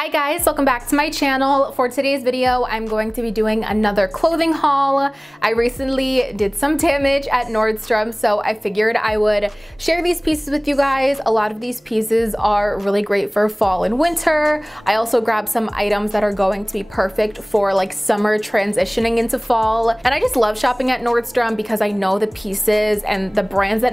Hi guys, welcome back to my channel. For today's video, I'm going to be doing another clothing haul. I recently did some damage at Nordstrom, so I figured I would share these pieces with you guys. A lot of these pieces are really great for fall and winter. I also grabbed some items that are going to be perfect for like summer transitioning into fall. And I just love shopping at Nordstrom because I know the pieces and the brands that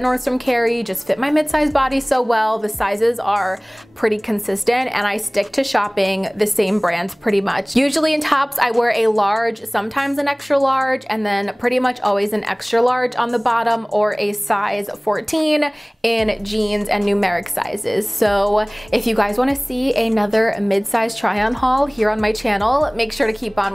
Nordstrom carry just fit my mid-sized body so well. The sizes are pretty consistent and I stick to shopping shopping the same brands pretty much. Usually in tops, I wear a large, sometimes an extra large, and then pretty much always an extra large on the bottom or a size 14 in jeans and numeric sizes. So if you guys wanna see another mid-size try-on haul here on my channel, make sure to keep on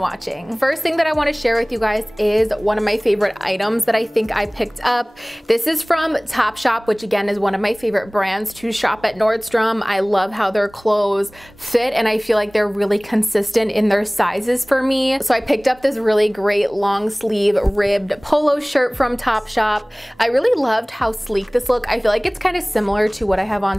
watching. First thing that I wanna share with you guys is one of my favorite items that I think I picked up. This is from Topshop, which again is one of my favorite brands to shop at Nordstrom. I love how their clothes fit and I feel like they're really consistent in their sizes for me. So I picked up this really great long sleeve ribbed polo shirt from Topshop. I really loved how sleek this look. I feel like it's kind of similar to what I have on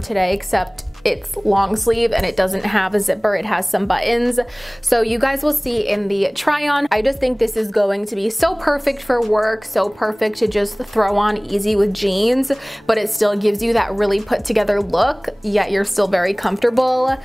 today, except it's long sleeve and it doesn't have a zipper, it has some buttons. So you guys will see in the try on. I just think this is going to be so perfect for work, so perfect to just throw on easy with jeans, but it still gives you that really put together look, yet you're still very comfortable.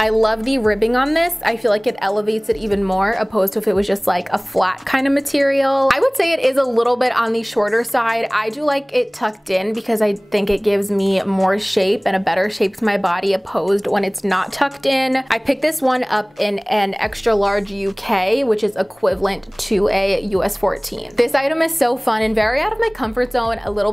I love the ribbing on this. I feel like it elevates it even more opposed to if it was just like a flat kind of material. I would say it is a little bit on the shorter side. I do like it tucked in because I think it gives me more shape and a better shape to my body opposed when it's not tucked in. I picked this one up in an extra large UK, which is equivalent to a US 14. This item is so fun and very out of my comfort zone, a little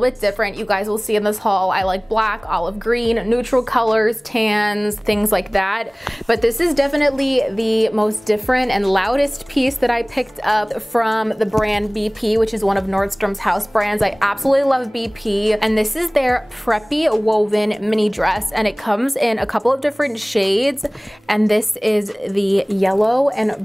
bit different. You guys will see in this haul, I like black, olive green, neutral colors, tans, things like that. But this is definitely the most different and loudest piece that I picked up from the brand BP, which is one of Nordstrom's house brands. I absolutely love BP. And this is their preppy woven mini dress. And it comes in a couple of different shades. And this is the yellow and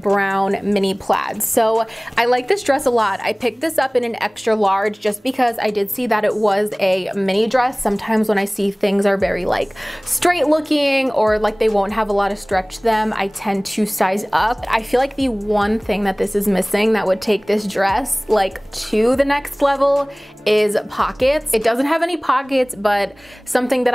brown mini plaid. So I like this dress a lot. I picked this up in an extra large just because I did see that it was a mini dress. Sometimes when I see things are very like straight looking or like they won't have a lot to stretch them, I tend to size up. I feel like the one thing that this is missing that would take this dress like to the next level is pockets. It doesn't have any pockets, but something that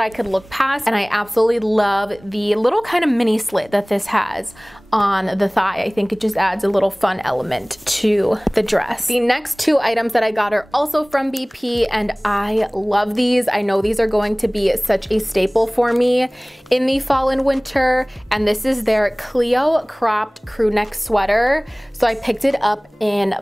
I could look past. And I absolutely love the little kind of mini slit that this has on the thigh. I think it just adds a little fun element to the dress. The next two items that I got are also from BP and I love these. I know these are going to be such a staple for me in the fall and winter. And this is their Clio cropped crew neck sweater. So I picked it up in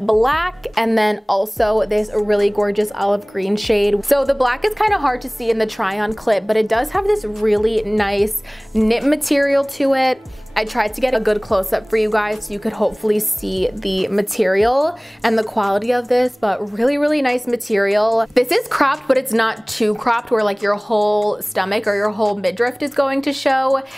black and then also this really gorgeous olive green shade. So the black is kind of hard to see in the try on clip, but it does have this really nice knit material to it. I tried to get a good close up for you guys so you could hopefully see the material and the quality of this, but really, really nice material. This is cropped, but it's not too cropped where like your whole stomach or your whole midriff is going to show.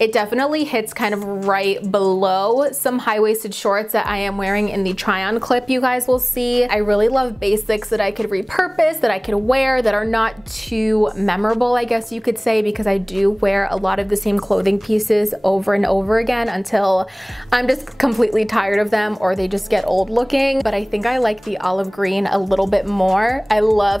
It definitely hits kind of right below some high-waisted shorts that I am wearing in the try-on clip you guys will see. I really love basics that I could repurpose, that I could wear, that are not too memorable, I guess you could say, because I do wear a lot of the same clothing pieces over and over again again until I'm just completely tired of them or they just get old looking. But I think I like the olive green a little bit more. I love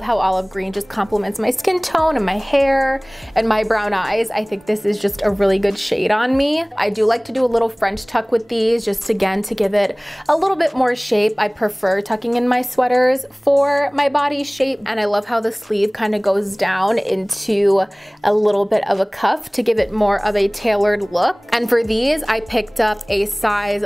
how olive green just complements my skin tone and my hair and my brown eyes. I think this is just a really good shade on me. I do like to do a little French tuck with these just again to give it a little bit more shape. I prefer tucking in my sweaters for my body shape and I love how the sleeve kind of goes down into a little bit of a cuff to give it more of a tailored look. And for these, I picked up a size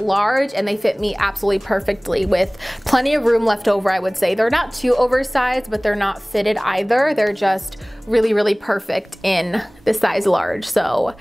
large and they fit me absolutely perfectly with plenty of room left over, I would say. They're not too oversized, but they're not fitted either. They're just really, really perfect in the size large. So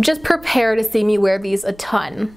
just prepare to see me wear these a ton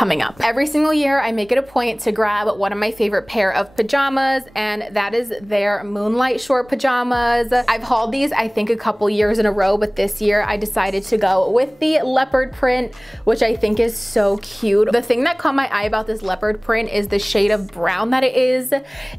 coming up. Every single year I make it a point to grab one of my favorite pair of pajamas and that is their Moonlight Short pajamas. I've hauled these I think a couple years in a row but this year I decided to go with the leopard print which I think is so cute. The thing that caught my eye about this leopard print is the shade of brown that it is.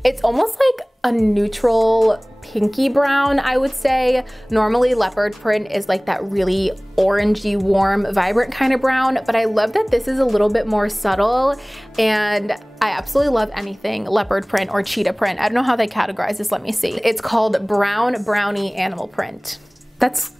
It's almost like a neutral pinky brown, I would say. Normally leopard print is like that really orangey, warm, vibrant kind of brown, but I love that this is a little bit more subtle and I absolutely love anything leopard print or cheetah print. I don't know how they categorize this, let me see. It's called brown brownie animal print. That's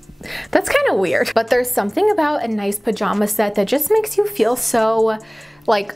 that's kind of weird, but there's something about a nice pajama set that just makes you feel so like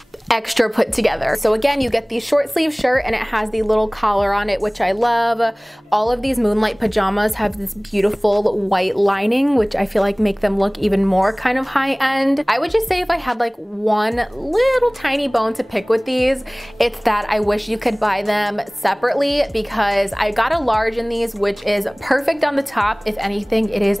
extra put together. So again, you get the short sleeve shirt and it has the little collar on it, which I love. All of these moonlight pajamas have this beautiful white lining, which I feel like make them look even more kind of high end. I would just say if I had like one little tiny bone to pick with these, it's that I wish you could buy them separately because I got a large in these, which is perfect on the top. If anything, it is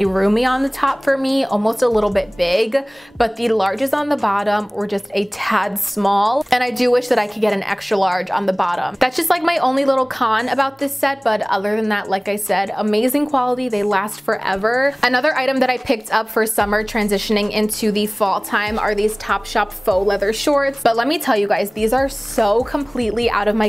roomy on the top for me, almost a little bit big, but the larges on the bottom were just a tad small small and I do wish that I could get an extra large on the bottom. That's just like my only little con about this set but other than that like I said amazing quality they last forever. Another item that I picked up for summer transitioning into the fall time are these Topshop faux leather shorts but let me tell you guys these are so completely out of my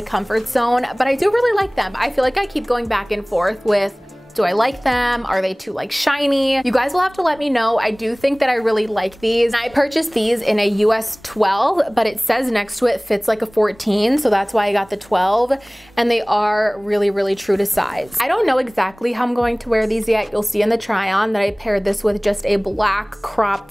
comfort zone but I do really like them. I feel like I keep going back and forth with do I like them? Are they too like shiny? You guys will have to let me know. I do think that I really like these. I purchased these in a US 12, but it says next to it fits like a 14. So that's why I got the 12 and they are really, really true to size. I don't know exactly how I'm going to wear these yet. You'll see in the try on that I paired this with just a black crop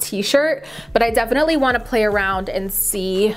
t-shirt, but I definitely want to play around and see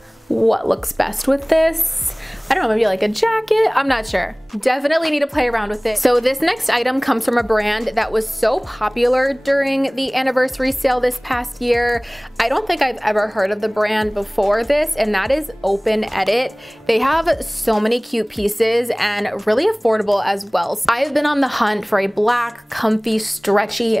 what looks best with this. I don't know, maybe like a jacket, I'm not sure. Definitely need to play around with it. So this next item comes from a brand that was so popular during the anniversary sale this past year. I don't think I've ever heard of the brand before this, and that is Open Edit. They have so many cute pieces and really affordable as well. So I've been on the hunt for a black, comfy, stretchy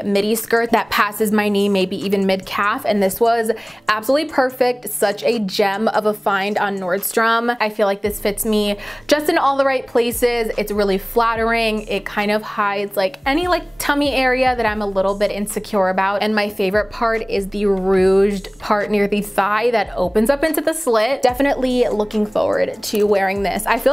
midi skirt that passes my knee, maybe even mid calf, and this was absolutely perfect. Such a gem of a find on Nordstrom. I feel like this fits fits me just in all the right places. It's really flattering. It kind of hides like any like tummy area that I'm a little bit insecure about. And my favorite part is the ruched part near the thigh that opens up into the slit. Definitely looking forward to wearing this. I feel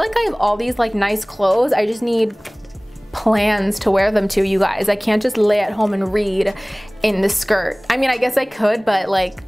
like I have all these like nice clothes. I just need plans to wear them to you guys. I can't just lay at home and read in the skirt. I mean, I guess I could, but like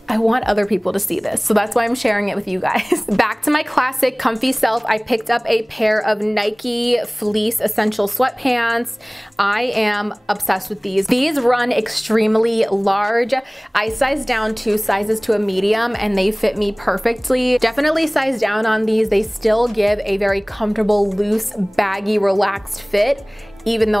I want other people to see this. So that's why I'm sharing it with you guys. Back to my classic comfy self, I picked up a pair of Nike fleece essential sweatpants. I am obsessed with these. These run extremely large. I sized down two sizes to a medium and they fit me perfectly. Definitely size down on these. They still give a very comfortable, loose, baggy, relaxed fit even though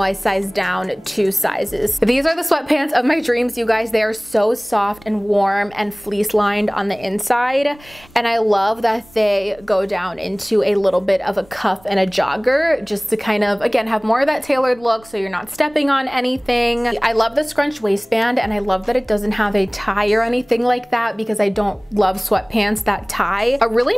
I sized down two sizes. These are the sweatpants of my dreams, you guys. They are so soft and warm and fleece lined on the inside. And I love that they go down into a little bit of a cuff and a jogger just to kind of, again, have more of that tailored look so you're not stepping on anything. I love the scrunch waistband and I love that it doesn't have a tie or anything like that because I don't love sweatpants that tie. A really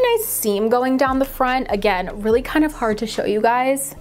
nice seam going down the front. Again, really kind of hard to show you guys.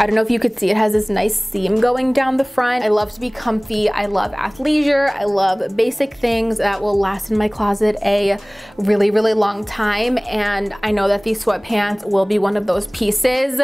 I don't know if you could see it has this nice seam going down the front. I love to be comfy. I love athleisure. I love basic things that will last in my closet a really, really long time. And I know that these sweatpants will be one of those pieces.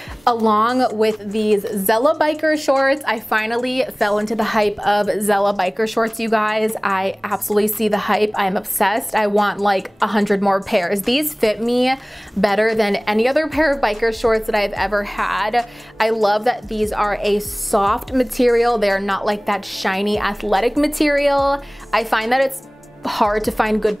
Along with these Zella biker shorts, I finally fell into the hype of Zella biker shorts, you guys. I absolutely see the hype. I'm obsessed. I want like a hundred more pairs. These fit me better than any other pair of biker shorts that I've ever had. I love that these are a soft material. They're not like that shiny athletic material. I find that it's hard to find good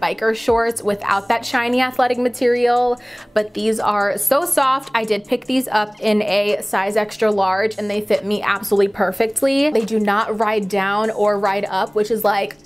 biker shorts without that shiny athletic material, but these are so soft. I did pick these up in a size extra large and they fit me absolutely perfectly. They do not ride down or ride up, which is like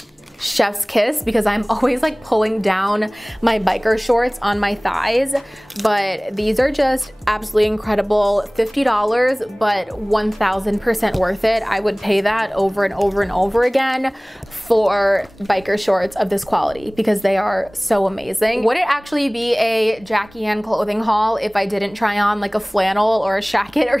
chef's kiss because I'm always like pulling down my biker shorts on my thighs. But these are just absolutely incredible. $50 but 1000% worth it. I would pay that over and over and over again for biker shorts of this quality because they are so amazing. Would it actually be a Jackie Ann clothing haul if I didn't try on like a flannel or a shacket or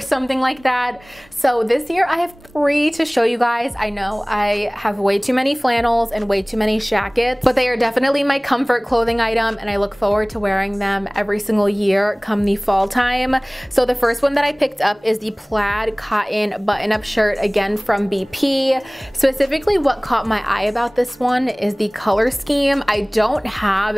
something like that? So this year I have three to show you guys. I know I have way too many flannels and way too many shackets, but they are definitely my comfort clothing item and I look forward to wearing them every single year come the fall time. So the first one that I picked up is the plaid cotton button-up shirt, again from BP. Specifically what caught my eye about this one is the color scheme. I don't have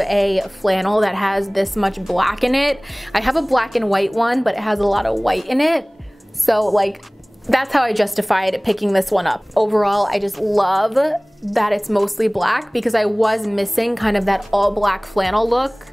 a flannel that has this much black in it. I have a black and white one, but it has a lot of white in it. So like that's how I justified picking this one up. Overall, I just love that it's mostly black because I was missing kind of that all black flannel look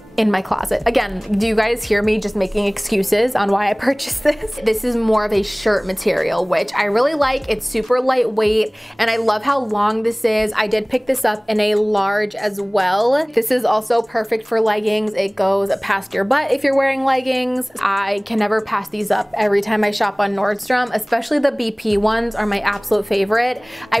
in my closet. Again, do you guys hear me just making excuses on why I purchased this? This is more of a shirt material, which I really like. It's super lightweight and I love how long this is. I did pick this up in a large as well. This is also perfect for leggings. It goes past your butt if you're wearing leggings. I can never pass these up every time I shop on Nordstrom, especially the BP ones are my absolute favorite. I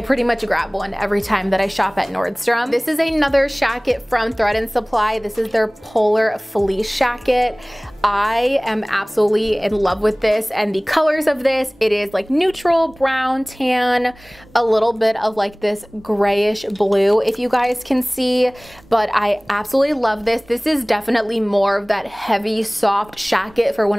pretty much grab one every time that I shop at Nordstrom. This is another shacket from Thread and Supply. This is their pull polar fleece jacket. I am absolutely in love with this and the colors of this. It is like neutral, brown, tan, a little bit of like this grayish blue if you guys can see, but I absolutely love this. This is definitely more of that heavy, soft shacket for when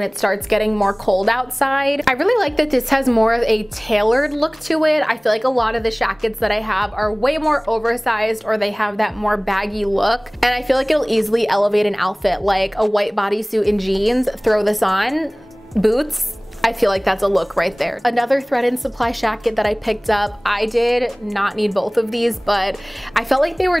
it starts getting more cold outside. I really like that this has more of a tailored look to it. I feel like a lot of the shackets that I have are way more oversized or they have that more baggy look. And I feel like it'll easily elevate an outfit like a white bodysuit and jeans throw this on, boots, I feel like that's a look right there. Another Thread and Supply jacket that I picked up, I did not need both of these, but I felt like they were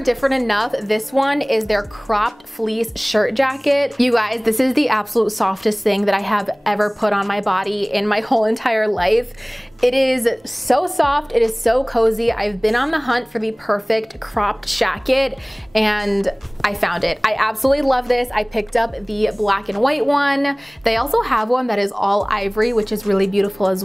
different enough. This one is their cropped fleece shirt jacket. You guys, this is the absolute softest thing that I have ever put on my body in my whole entire life. It is so soft, it is so cozy. I've been on the hunt for the perfect cropped jacket and I found it. I absolutely love this. I picked up the black and white one. They also have one that is all ivory, which is really beautiful as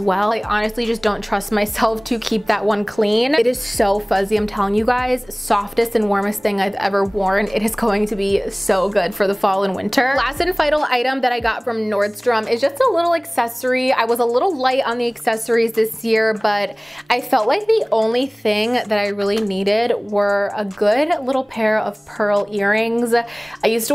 well. I honestly just don't trust myself to keep that one clean. It is so fuzzy, I'm telling you guys, softest and warmest thing I've ever worn. It is going to be so good for the fall and winter. Last and final item that I got from Nordstrom is just a little accessory. I was a little light on the accessories this this year, but I felt like the only thing that I really needed were a good little pair of pearl earrings. I used to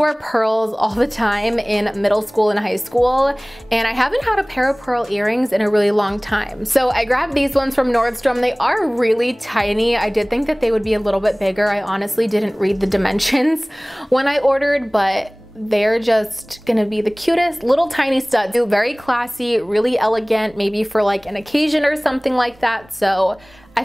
wear pearls all the time in middle school and high school, and I haven't had a pair of pearl earrings in a really long time. So I grabbed these ones from Nordstrom. They are really tiny. I did think that they would be a little bit bigger. I honestly didn't read the dimensions when I ordered, but they're just gonna be the cutest little tiny studs. Very classy, really elegant, maybe for like an occasion or something like that. So I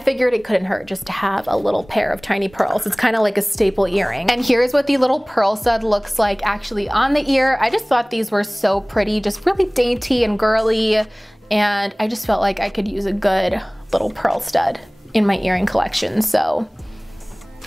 figured it couldn't hurt just to have a little pair of tiny pearls. It's kind of like a staple earring. And here's what the little pearl stud looks like actually on the ear. I just thought these were so pretty, just really dainty and girly. And I just felt like I could use a good little pearl stud in my earring collection. So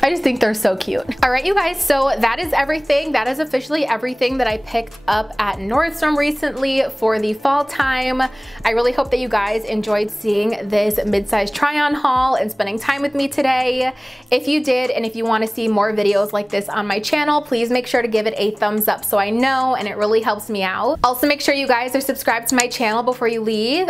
I just think they're so cute. All right, you guys, so that is everything. That is officially everything that I picked up at Nordstrom recently for the fall time. I really hope that you guys enjoyed seeing this mid-size try-on haul and spending time with me today. If you did, and if you wanna see more videos like this on my channel, please make sure to give it a thumbs up so I know, and it really helps me out. Also, make sure you guys are subscribed to my channel before you leave.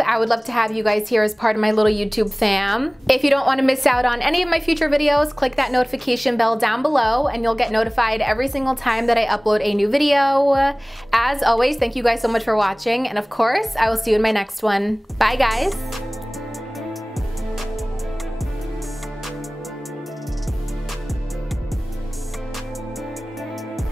I would love to have you guys here as part of my little YouTube fam. If you don't wanna miss out on any of my future videos, click that notification notification bell down below and you'll get notified every single time that I upload a new video. As always, thank you guys so much for watching and of course, I will see you in my next one. Bye guys!